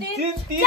तीन तीन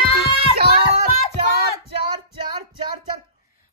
चार चार चार चार चार चार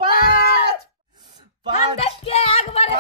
पाँच के आग बढ़े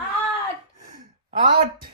आठ आठ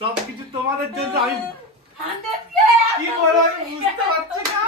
সবকিছু তোমাদের জন্য আমি কি বলো আমি বুঝতে পারছি না।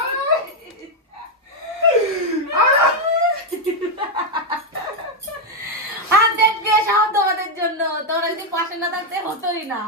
তোমাদের জন্য। তোমরা যদি পাশে না থাকতে হতোই না।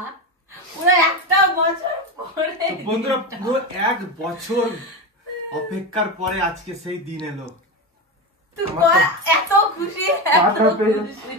পুরো একটা বছর পরে। বন্ধুরা পুরো এক বছর অপেক্ষার পরে আজকে সেই দিন এলো। এত খুশি এত খুশি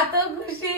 এত খুশি।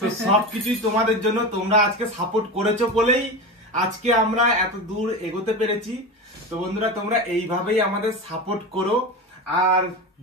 তো সবকিছুই তোমাদের জন্য তোমরা আজকে সাপোর্ট করেছ বলেই আজকে আমরা এত দূর এগোতে পেরেছি। তো বন্ধুরা তোমরা এইভাবেই আমাদের সাপোর্ট করো। আর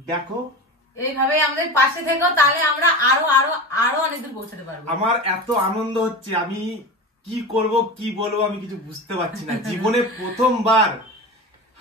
দেখো এইভাবে আমাদের পাশে থেকো তাহলে আমরা আরও আরও আরও অনেক দূর পৌঁছাতে পারব। আমার এত আনন্দ হচ্ছে আমি কি করব, কি বলব আমি কিছু বুঝতে পারছি না। জীবনে প্রথমবার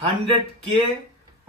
হান্ড্রেড কে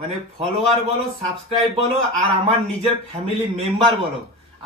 মানে ফলোয়ার বলো সাবস্ক্রাইব বলো, আর আমার নিজের ফ্যামিলি মেম্বার বলো।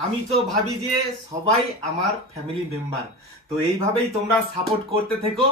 আমি তো ভাবি যে সবাই আমার ফ্যামিলি মেম্বার তো এইভাবেই তোমরা সাপোর্ট করতে থেকো।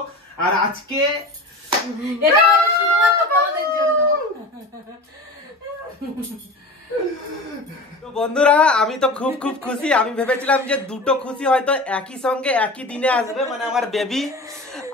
আর আজকে এটা শুধুমাত্র তোমাদের জন্য। তো বন্ধুরা আমি তো খুব খুব খুশি। আমি ভেবেছিলাম যে দুটো খুশি হয়তো একই সঙ্গে একই দিনে আসবে মানে আমার বেবি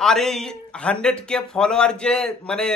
আর এই হান্ড্রেড কে ফলোয়ার যে মানে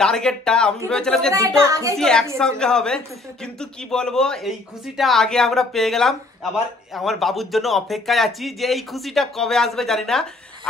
টার্গেটটা আমি ভেবেছিলাম যে দুটো খুশি একসঙ্গে হবে। কিন্তু কি বলব এই খুশিটা আগে আমরা পেয়ে গেলাম। আবার আমার বাবুর জন্য অপেক্ষায় আছি যে এই খুশিটা কবে আসবে জানি না।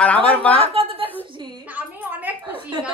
আর আমার মা কতটা খুশি? আমি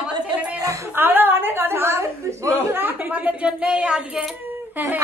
আমার ছেলেমেয়েরা খুশি। আমরা অনেক অনেক অনেক বন্ধুরা তোমাদের জন্যই আজকে।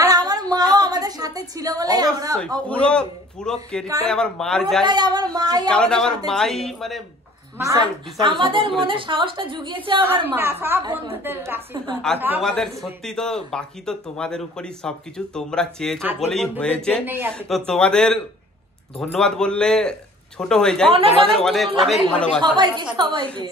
আর আমার মাও আমাদের সাথে ছিল বলে আমরা পুরো পুরো ক্রেডিটটাই আমার মার যায়। আমার মাই কারণ আমার মাই মানে মা বিশাল বিশাল আমাদের মনে সাহসটা জুগিয়েছে আমার মা। বন্ধুদের আর তোমাদের সত্যি তো বাকি তো তোমাদের উপরই সবকিছু তোমরা চেয়েছো বলেই হয়েছে। তো তোমাদের ধন্যবাদ বললে ছোট হয়ে যায় তোমাদের অনেক অনেক ভালোবাসা।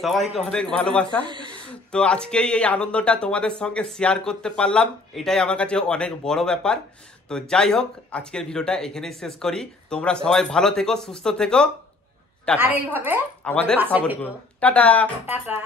সবাইকে অনেক ভালোবাসা। তো আজকেই এই আনন্দটা তোমাদের সঙ্গে শেয়ার করতে পারলাম এটাই আমার কাছে অনেক বড় ব্যাপার। তো যাই হোক আজকের ভিডিওটা এখানেই শেষ করি। তোমরা সবাই ভালো থেকো সুস্থ থেকো। টাটা। আমাদের সাপোর্ট করো টাটা। টাটা।